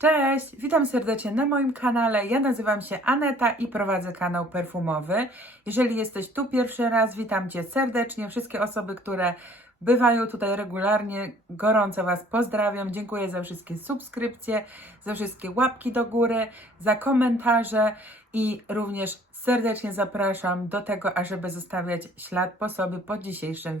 Cześć, witam serdecznie na moim kanale. Ja nazywam się Aneta i prowadzę kanał perfumowy. Jeżeli jesteś tu pierwszy raz, witam Cię serdecznie. Wszystkie osoby, które bywają tutaj regularnie, gorąco Was pozdrawiam. Dziękuję za wszystkie subskrypcje, za wszystkie łapki do góry, za komentarze i również serdecznie zapraszam do tego, ażeby zostawiać ślad po sobie pod dzisiejszym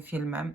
filmem.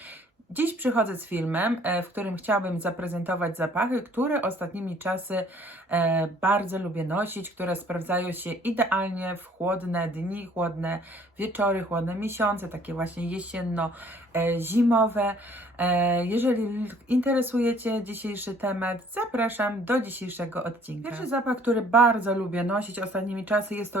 Dziś przychodzę z filmem, e, w którym chciałabym zaprezentować zapachy, które ostatnimi czasy e, bardzo lubię nosić, które sprawdzają się idealnie w chłodne dni, chłodne wieczory, chłodne miesiące, takie właśnie jesienno-zimowe. E, Jeżeli interesuje Cię dzisiejszy temat, zapraszam do dzisiejszego odcinka. Pierwszy zapach, który bardzo lubię nosić ostatnimi czasy jest to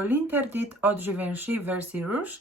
L'Interdit od Givenchy wersji Rouge.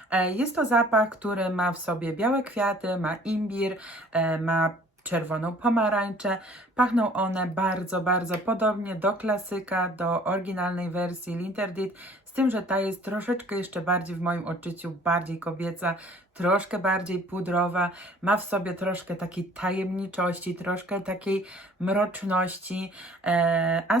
E, Jest to zapach, który ma w sobie białe kwiaty, ma imbir, e, ma czerwoną pomarańczę. Pachną one bardzo, bardzo podobnie do klasyka, do oryginalnej wersji L'Interdit, z tym, że ta jest troszeczkę jeszcze bardziej w moim odczuciu bardziej kobieca, troszkę bardziej pudrowa, ma w sobie troszkę takiej tajemniczości, troszkę takiej mroczności, e, a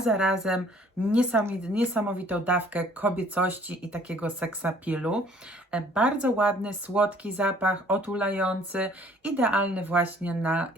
zarazem niesamowit, niesamowitą dawkę kobiecości i takiego seksapilu. E, bardzo ładny, słodki zapach, otulający, idealny właśnie na,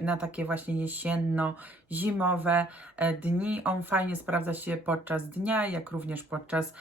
na takie właśnie jesienno-zimowe e, dni. On fajnie sprawdza się podczas dnia, jak również podczas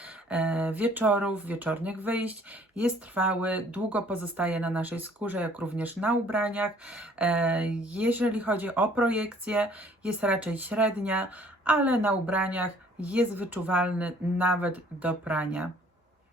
wieczorów, wieczornych wyjść. Jest trwały, długo pozostaje na naszej skórze, jak również na ubraniach. E, jeżeli chodzi o projekcję, jest raczej średnia, ale na ubraniach jest wyczuwalny nawet do prania.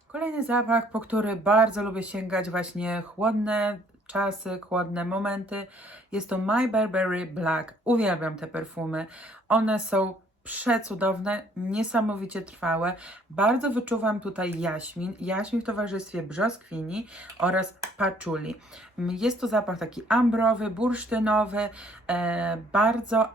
Kolejny zapach, po który bardzo lubię sięgać, właśnie chłodne czasy, chłodne momenty, jest to My Burberry Black. Uwielbiam te perfumy. One są przecudowne, niesamowicie trwałe. Bardzo wyczuwam tutaj jaśmin, jaśmin w towarzystwie brzoskwini oraz paczuli. Jest to zapach taki ambrowy, bursztynowy, e, bardzo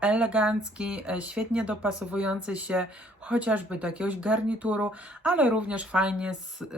elegancki, e, świetnie dopasowujący się chociażby do jakiegoś garnituru, ale również fajnie,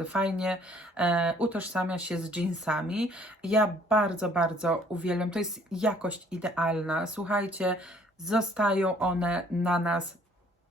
fajnie e, utożsamia się z jeansami. Ja bardzo, bardzo uwielbiam. To jest jakość idealna. Słuchajcie, zostają one na nas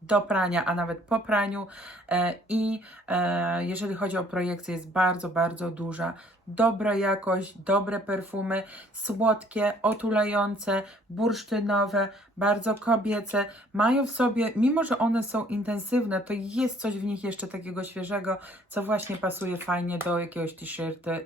do prania, a nawet po praniu e, i e, jeżeli chodzi o projekcję jest bardzo, bardzo duża. Dobra jakość, dobre perfumy, słodkie, otulające, bursztynowe, bardzo kobiece. Mają w sobie, mimo że one są intensywne, to jest coś w nich jeszcze takiego świeżego, co właśnie pasuje fajnie do jakiegoś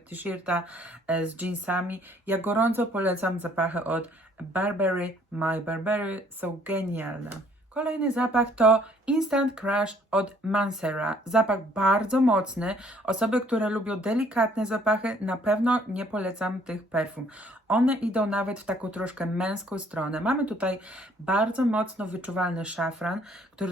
t-shirta, e, z jeansami. Ja gorąco polecam zapachy od Burberry, My Burberry, są genialne. Kolejny zapach to Instant Crush od Mansera. Zapach bardzo mocny. Osoby, które lubią delikatne zapachy, na pewno nie polecam tych perfum. One idą nawet w taką troszkę męską stronę. Mamy tutaj bardzo mocno wyczuwalny szafran, który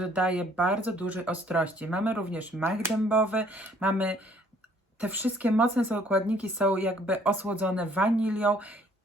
dodaje bardzo dużej ostrości. Mamy również mak dębowy, mamy te wszystkie mocne składniki są jakby osłodzone wanilią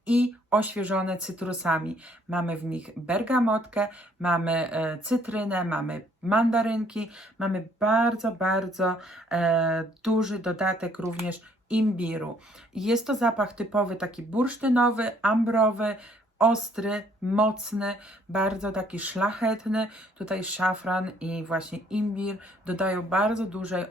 i oświeżone cytrusami. Mamy w nich bergamotkę, mamy e, cytrynę, mamy mandarynki, mamy bardzo, bardzo e, duży dodatek również imbiru. Jest to zapach typowy taki bursztynowy, ambrowy, ostry, mocny, bardzo taki szlachetny. Tutaj szafran i właśnie imbir dodają bardzo dużej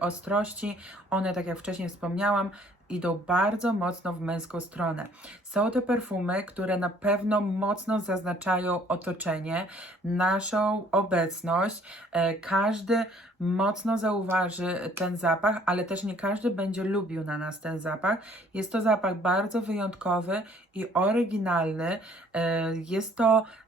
ostrości. One, tak jak wcześniej wspomniałam, idą bardzo mocno w męską stronę. Są to perfumy, które na pewno mocno zaznaczają otoczenie, naszą obecność. E, Każdy mocno zauważy ten zapach, ale też nie każdy będzie lubił na nas ten zapach. Jest to zapach bardzo wyjątkowy i oryginalny. E, Jest to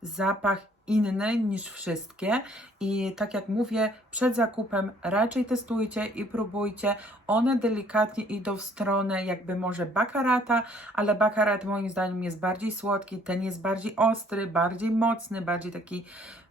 zapach inny niż wszystkie i tak jak mówię, przed zakupem raczej testujcie i próbujcie. One delikatnie idą w stronę jakby może bakarata, ale bakarat moim zdaniem jest bardziej słodki, ten jest bardziej ostry, bardziej mocny, bardziej taki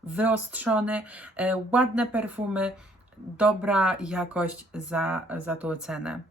wyostrzony. E, ładne perfumy, dobra jakość za, za tą cenę.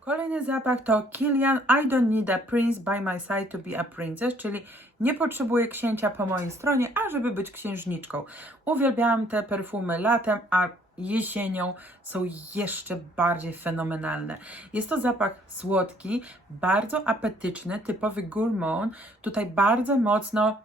Kolejny zapach to Kilian I don't need a prince by my side to be a princess, czyli nie potrzebuję księcia po mojej stronie, ażeby być księżniczką. Uwielbiałam te perfumy latem, a jesienią są jeszcze bardziej fenomenalne. Jest to zapach słodki, bardzo apetyczny, typowy gourmand. Tutaj bardzo mocno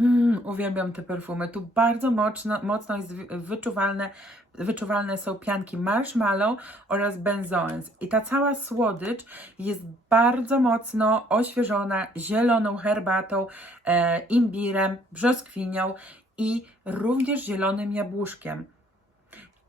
Mm, uwielbiam te perfumy. Tu bardzo mocno, mocno jest wy- wyczuwalne, wyczuwalne są pianki marshmallow oraz benzoens. I ta cała słodycz jest bardzo mocno oświeżona zieloną herbatą, e, imbirem, brzoskwinią i również zielonym jabłuszkiem.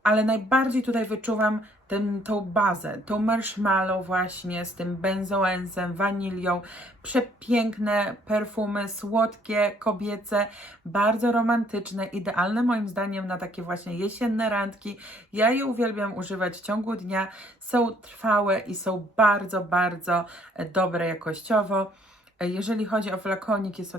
Ale najbardziej tutaj wyczuwam ten, tą bazę, tą marshmallow właśnie z tym benzoensem, wanilią. Przepiękne perfumy, słodkie, kobiece, bardzo romantyczne, idealne moim zdaniem na takie właśnie jesienne randki. Ja je uwielbiam używać w ciągu dnia. Są trwałe i są bardzo, bardzo dobre jakościowo. E, Jeżeli chodzi o flakonik, jest to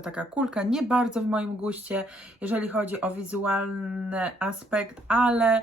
taka kulka, nie bardzo w moim guście, jeżeli chodzi o wizualny aspekt, ale,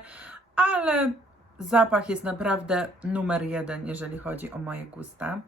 ale zapach jest naprawdę numer jeden, jeżeli chodzi o moje gusta.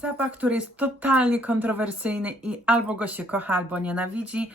Zapach, który jest totalnie kontrowersyjny i albo go się kocha, albo nienawidzi.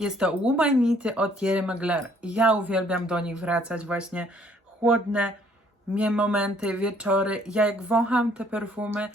Jest to Womanity od Thierry Mugler. Ja uwielbiam do nich wracać właśnie chłodne mnie momenty, wieczory. Ja jak wącham te perfumy,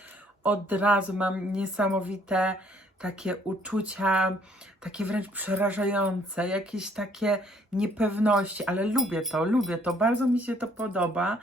od razu mam niesamowite takie uczucia, takie wręcz przerażające, jakieś takie niepewności, ale lubię to, lubię to, bardzo mi się to podoba.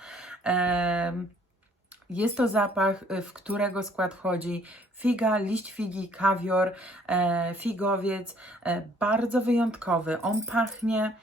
Jest to zapach, y, w którego skład wchodzi figa, liść figi, kawior, e, figowiec. E, bardzo wyjątkowy. On pachnie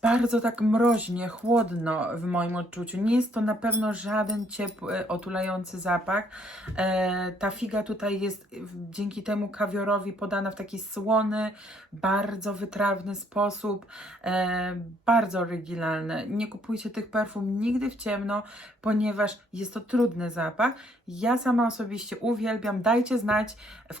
bardzo tak mroźnie, chłodno w moim odczuciu. Nie jest to na pewno żaden ciepły, otulający zapach. E, ta figa tutaj jest w- dzięki temu kawiorowi podana w taki słony, bardzo wytrawny sposób. E, bardzo oryginalne. Nie kupujcie tych perfum nigdy w ciemno, ponieważ jest to trudny zapach. Ja sama osobiście uwielbiam. Dajcie znać w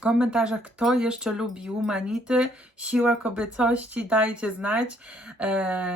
komentarzach, kto jeszcze lubi Humanity, siła kobiecości, dajcie znać. E,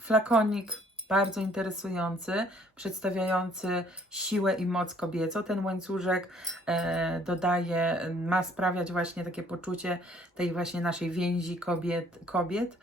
flakonik bardzo interesujący, przedstawiający siłę i moc kobiecą. Ten łańcuszek e, dodaje, ma sprawiać właśnie takie poczucie tej właśnie naszej więzi kobiet. kobiet.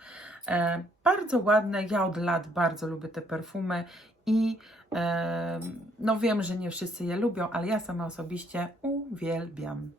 E, bardzo ładne, ja od lat bardzo lubię te perfumy i e, no wiem, że nie wszyscy je lubią, ale ja sama osobiście uwielbiam.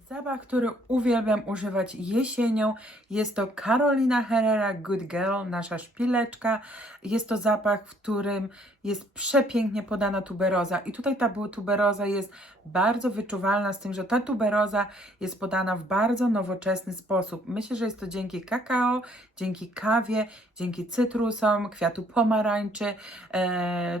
Zapach, który uwielbiam używać jesienią, jest to Carolina Herrera Good Girl, nasza szpileczka. Jest to zapach, w którym jest przepięknie podana tuberoza. I tutaj ta tuberoza jest bardzo wyczuwalna, z tym, że ta tuberoza jest podana w bardzo nowoczesny sposób. Myślę, że jest to dzięki kakao, dzięki kawie, dzięki cytrusom, kwiatu pomarańczy. E,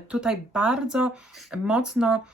tutaj bardzo mocno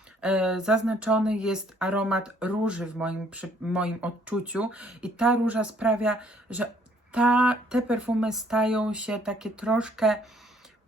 zaznaczony jest aromat róży w moim, przy, moim odczuciu i ta róża sprawia, że ta, te perfumy stają się takie troszkę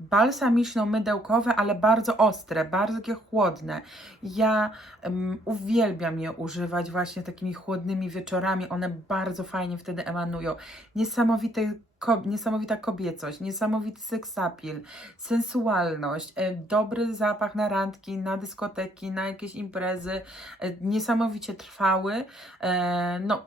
balsamiczno-mydełkowe, ale bardzo ostre, bardzo takie chłodne. Ja em, uwielbiam je używać właśnie takimi chłodnymi wieczorami, one bardzo fajnie wtedy emanują. Niesamowite ko- niesamowita kobiecość, niesamowity seksapil, sensualność, e, dobry zapach na randki, na dyskoteki, na jakieś imprezy, e, niesamowicie trwały. E, no,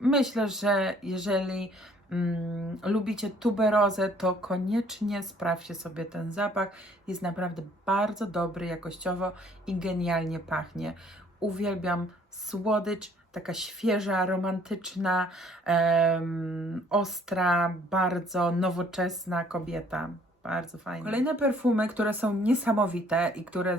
myślę, że jeżeli mm, lubicie tuberozę, to koniecznie sprawdźcie sobie ten zapach. Jest naprawdę bardzo dobry jakościowo i genialnie pachnie. Uwielbiam słodycz, taka świeża, romantyczna, em, ostra, bardzo nowoczesna kobieta. Bardzo fajnie. Kolejne perfumy, które są niesamowite i które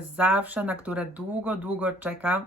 zawsze, na które długo, długo czekam,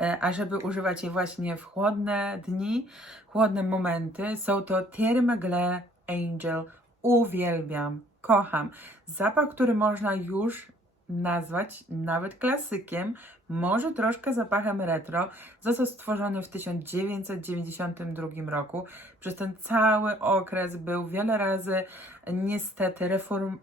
e, ażeby używać je właśnie w chłodne dni, chłodne momenty, są to Thierry Mugler Angel. Uwielbiam, kocham. Zapach, który można już nazwać nawet klasykiem, może troszkę zapachem retro. Został stworzony w 1992 roku. Przez ten cały okres był wiele razy niestety reform,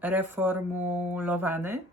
reformulowany.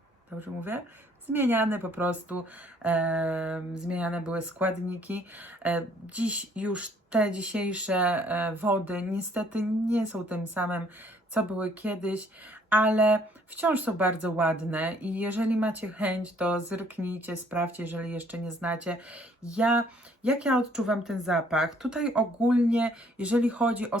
Dobrze mówię? Zmieniane po prostu, e, zmieniane były składniki. E, dziś już te dzisiejsze e, wody niestety nie są tym samym, co były kiedyś, ale wciąż są bardzo ładne i jeżeli macie chęć, to zerknijcie, sprawdźcie, jeżeli jeszcze nie znacie. Ja Jak ja odczuwam ten zapach? Tutaj ogólnie, jeżeli chodzi o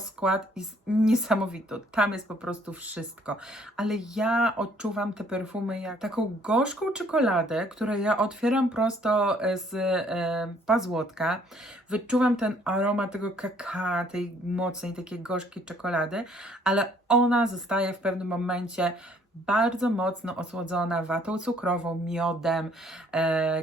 skład, jest niesamowito. Tam jest po prostu wszystko. Ale ja odczuwam te perfumy jak taką gorzką czekoladę, którą ja otwieram prosto e, z e, pazłotka. Wyczuwam ten aromat tego kakao, tej mocnej, takiej gorzkiej czekolady, ale ona zostaje w pewnym momencie bardzo mocno osłodzona watą cukrową, miodem, e,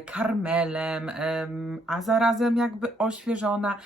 karmelem, em, a zarazem jakby oświeżona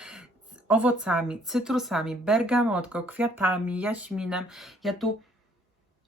owocami, cytrusami, bergamotką, kwiatami, jaśminem. Ja tu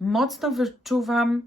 mocno wyczuwam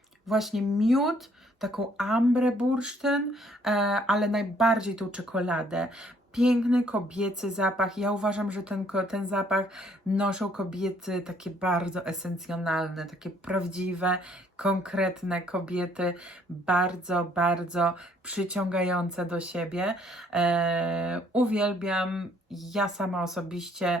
właśnie miód, taką ambrę bursztyn, e, ale najbardziej tą czekoladę. Piękny kobiecy zapach. Ja uważam, że ten, ten zapach noszą kobiety takie bardzo esencjonalne, takie prawdziwe, konkretne kobiety, bardzo, bardzo przyciągające do siebie. E, uwielbiam, ja sama osobiście,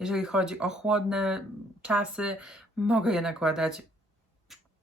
jeżeli chodzi o chłodne czasy, mogę je nakładać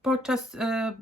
podczas e,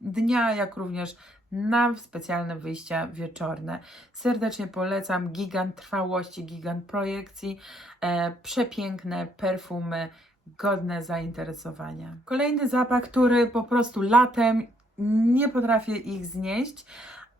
dnia, jak również na specjalne wyjścia wieczorne. Serdecznie polecam gigant trwałości, gigant projekcji, e, przepiękne perfumy, godne zainteresowania. Kolejny zapach, który po prostu latem nie potrafię ich znieść,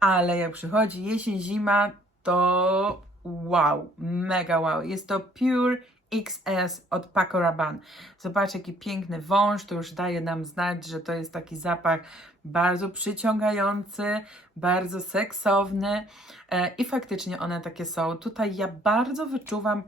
ale jak przychodzi jesień, zima, to wow, mega wow. Jest to Pure XS od Paco Rabanne. Zobaczcie, jaki piękny wąż, to już daje nam znać, że to jest taki zapach bardzo przyciągający, bardzo seksowny e, i faktycznie one takie są. Tutaj ja bardzo wyczuwam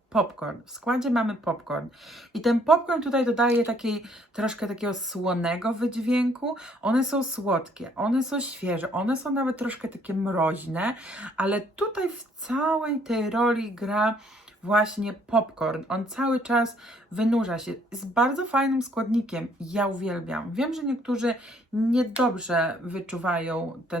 popcorn. W składzie mamy popcorn i ten popcorn tutaj dodaje takiej troszkę takiego słonego wydźwięku. One są słodkie, one są świeże, one są nawet troszkę takie mroźne, ale tutaj w całej tej roli gra właśnie popcorn. On cały czas wynurza się. Jest bardzo fajnym składnikiem. Ja uwielbiam. Wiem, że niektórzy niedobrze wyczuwają te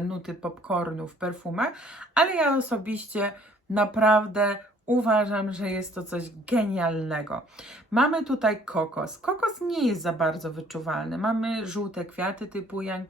nuty popcornu w perfumach, ale ja osobiście naprawdę uważam, że jest to coś genialnego. Mamy tutaj kokos. Kokos nie jest za bardzo wyczuwalny. Mamy żółte kwiaty typu yang.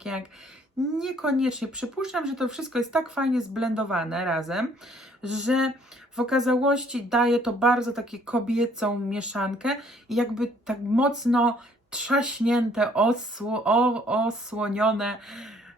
Niekoniecznie. Przypuszczam, że to wszystko jest tak fajnie zblendowane razem, że w okazałości daje to bardzo taką kobiecą mieszankę i jakby tak mocno trzaśnięte, osło, o, osłonione,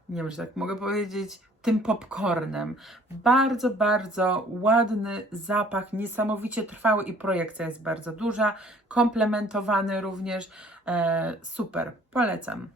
nie wiem, czy tak mogę powiedzieć, tym popcornem. Bardzo, bardzo ładny zapach, niesamowicie trwały i projekcja jest bardzo duża, komplementowany również. E, super, polecam.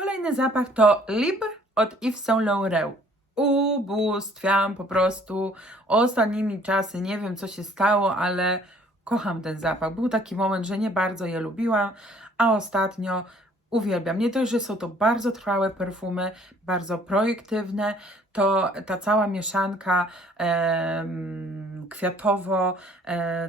Kolejny zapach to Libre od Yves Saint Laurent. Ubóstwiam po prostu ostatnimi czasy. Nie wiem, co się stało, ale kocham ten zapach. Był taki moment, że nie bardzo je lubiłam, a ostatnio uwielbiam. Nie dość, że są to bardzo trwałe perfumy, bardzo projektywne, to ta cała mieszanka em, kwiatowo, e,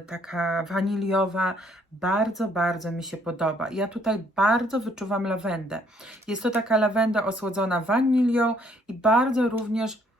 taka waniliowa, bardzo, bardzo mi się podoba. Ja tutaj bardzo wyczuwam lawendę. Jest to taka lawenda osłodzona wanilią i bardzo również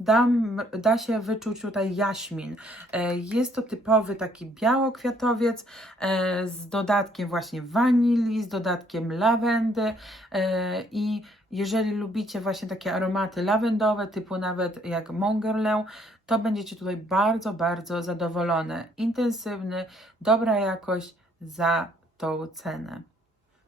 dam, da się wyczuć tutaj jaśmin. E, Jest to typowy taki białokwiatowiec e, z dodatkiem właśnie wanilii, z dodatkiem lawendy e, i jeżeli lubicie właśnie takie aromaty lawendowe, typu nawet jak Mongerlę, to będziecie tutaj bardzo, bardzo zadowolone. Intensywny, dobra jakość za tą cenę.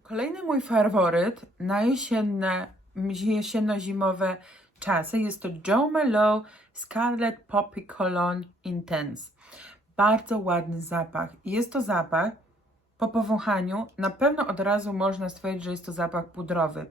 Kolejny mój faworyt na jesienne, jesienno-zimowe czasy jest to Joe Malone Scarlet Poppy Cologne Intense. Bardzo ładny zapach. Jest to zapach, po powąchaniu na pewno od razu można stwierdzić, że jest to zapach pudrowy.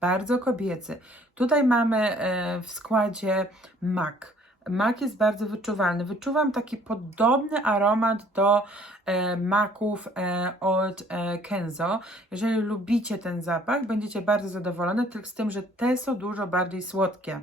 Bardzo kobiecy. Tutaj mamy e, w składzie mak. Mak jest bardzo wyczuwalny. Wyczuwam taki podobny aromat do e, maków e, od e, Kenzo. Jeżeli lubicie ten zapach, będziecie bardzo zadowolone, tylko z tym, że te są dużo bardziej słodkie.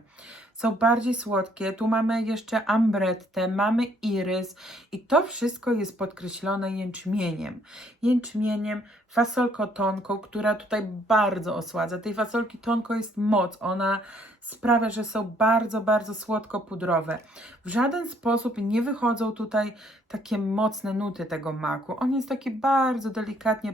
Są bardziej słodkie. Tu mamy jeszcze ambrettę, mamy irys i to wszystko jest podkreślone jęczmieniem. Jęczmieniem, fasolką tonką, która tutaj bardzo osładza. Tej fasolki tonko jest moc. Ona sprawia, że są bardzo, bardzo słodko-pudrowe. W żaden sposób nie wychodzą tutaj takie mocne nuty tego maku. On jest taki bardzo delikatnie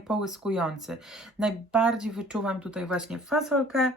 połyskujący. Najbardziej wyczuwam tutaj właśnie fasolkę,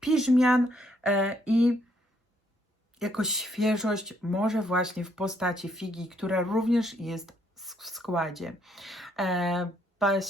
piżmian e, i jako świeżość, może właśnie w postaci figi, która również jest w składzie. E,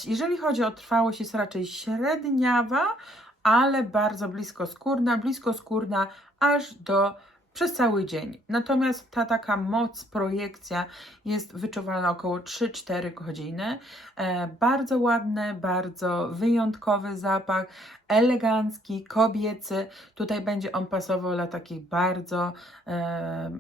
jeżeli chodzi o trwałość, jest raczej średniawa, ale bardzo blisko skórna, blisko skórna aż do przez cały dzień. Natomiast ta taka moc, projekcja jest wyczuwalna około 3-4 godziny. E, bardzo ładny, bardzo wyjątkowy zapach, elegancki, kobiecy. Tutaj będzie on pasował dla takich bardzo e,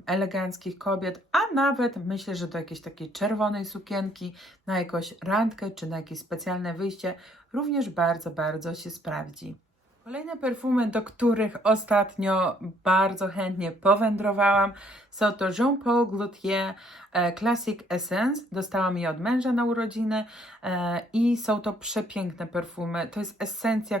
eleganckich kobiet, a nawet myślę, że do jakiejś takiej czerwonej sukienki, na jakąś randkę czy na jakieś specjalne wyjście również bardzo, bardzo się sprawdzi. Kolejne perfumy, do których ostatnio bardzo chętnie powędrowałam, są to Jean Paul Gaultier e, Classic Essence. Dostałam je od męża na urodziny e, i są to przepiękne perfumy. To jest esencja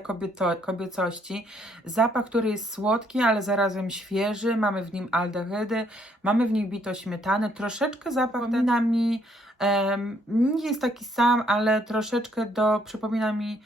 kobieto, kobiecości. Zapach, który jest słodki, ale zarazem świeży. Mamy w nim aldehydy, mamy w nim bito śmietany. Troszeczkę zapach ten przypomina mi, em, nie jest taki sam, ale troszeczkę do, przypomina mi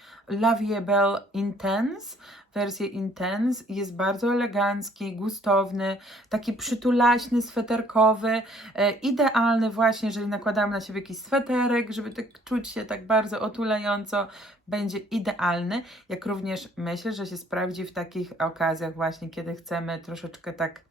Belle Intense, wersję Intense. Jest bardzo elegancki, gustowny, taki przytulaśny, sweterkowy, e, idealny właśnie, jeżeli nakładamy na siebie jakiś sweterek, żeby tak czuć się tak bardzo otulająco, będzie idealny. Jak również myślę, że się sprawdzi w takich okazjach właśnie, kiedy chcemy troszeczkę tak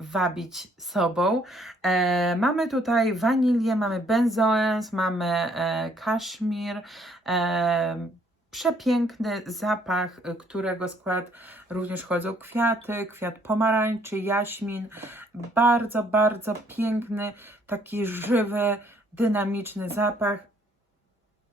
wabić sobą. E, mamy tutaj wanilię, mamy benzoes, mamy e, kaszmir, e, przepiękny zapach, y, którego skład również wchodzą kwiaty, kwiat pomarańczy, jaśmin. Bardzo, bardzo piękny, taki żywy, dynamiczny zapach.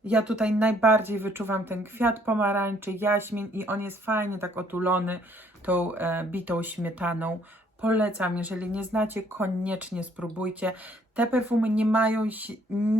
Ja tutaj najbardziej wyczuwam ten kwiat pomarańczy, jaśmin i on jest fajnie tak otulony tą e, bitą śmietaną. Polecam, jeżeli nie znacie, koniecznie spróbujcie. Te perfumy nie mają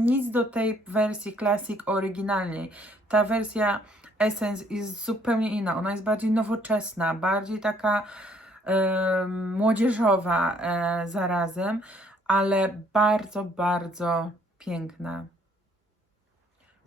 nic do tej wersji Classic oryginalnej. Ta wersja Essence jest zupełnie inna. Ona jest bardziej nowoczesna, bardziej taka młodzieżowa e, zarazem, ale bardzo, bardzo piękna.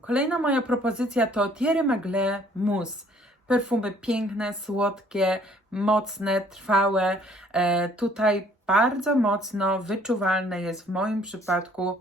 Kolejna moja propozycja to Thierry Mugler Mousse. Perfumy piękne, słodkie, mocne, trwałe. E, tutaj bardzo mocno wyczuwalne jest w moim przypadku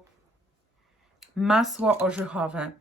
masło orzechowe.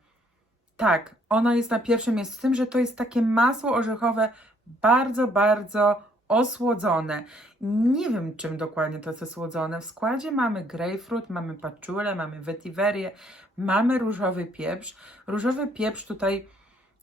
Tak, ono jest na pierwszym miejscu, z tym, że to jest takie masło orzechowe bardzo, bardzo osłodzone. Nie wiem, czym dokładnie to jest osłodzone. W składzie mamy grapefruit, mamy patchoulę, mamy wetiverię, mamy różowy pieprz. Różowy pieprz tutaj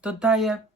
dodaje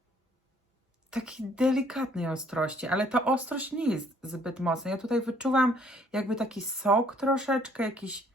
takiej delikatnej ostrości, ale ta ostrość nie jest zbyt mocna. Ja tutaj wyczuwam jakby taki sok troszeczkę, jakiś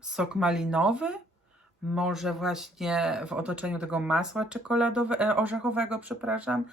sok malinowy, może właśnie w otoczeniu tego masła czekoladowego, e, orzechowego, przepraszam.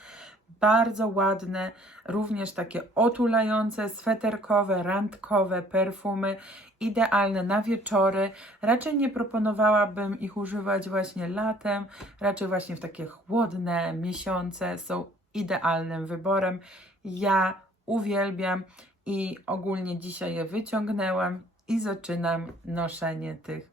Bardzo ładne, również takie otulające, sweterkowe, randkowe perfumy, idealne na wieczory. Raczej nie proponowałabym ich używać właśnie latem, raczej właśnie w takie chłodne miesiące są idealnym wyborem. Ja uwielbiam i ogólnie dzisiaj je wyciągnęłam i zaczynam noszenie tych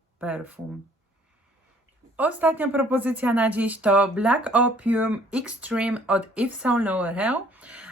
perfum. Ostatnia propozycja na dziś to Black Opium Extreme od Yves Saint Laurent.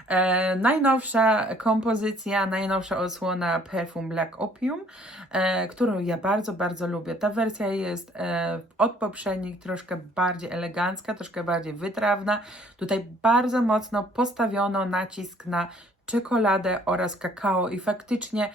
E, najnowsza kompozycja, najnowsza osłona perfum Black Opium, e, którą ja bardzo, bardzo lubię. Ta wersja jest e, od poprzednich troszkę bardziej elegancka, troszkę bardziej wytrawna. Tutaj bardzo mocno postawiono nacisk na czekoladę oraz kakao i faktycznie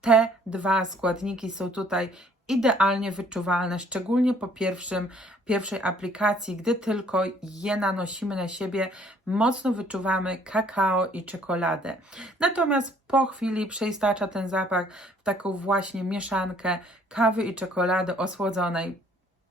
te dwa składniki są tutaj idealnie wyczuwalne, szczególnie po pierwszym, pierwszej aplikacji, gdy tylko je nanosimy na siebie, mocno wyczuwamy kakao i czekoladę. Natomiast po chwili przeistacza ten zapach w taką właśnie mieszankę kawy i czekolady osłodzonej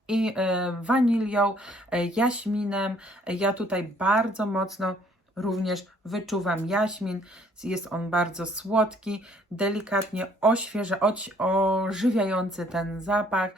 i e, wanilią, e, jaśminem. Ja tutaj bardzo mocno również wyczuwam jaśmin. Jest on bardzo słodki, delikatnie oświeża, ożywiający ten zapach.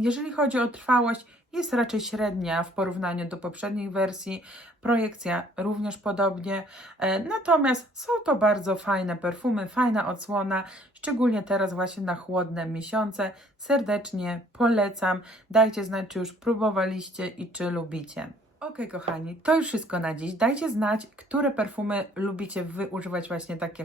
Jeżeli chodzi o trwałość, jest raczej średnia w porównaniu do poprzednich wersji. Projekcja również podobnie. E, Natomiast są to bardzo fajne perfumy, fajna odsłona, szczególnie teraz właśnie na chłodne miesiące. Serdecznie polecam. Dajcie znać, czy już próbowaliście i czy lubicie. Okej, kochani, to już wszystko na dziś. Dajcie znać, które perfumy lubicie wy używać właśnie takie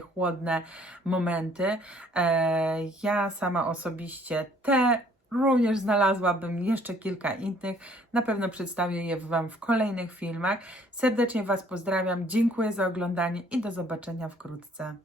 chłodne momenty. E, ja sama osobiście te również znalazłabym jeszcze kilka innych. Na pewno przedstawię je Wam w kolejnych filmach. Serdecznie Was pozdrawiam, dziękuję za oglądanie i do zobaczenia wkrótce.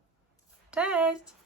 Cześć!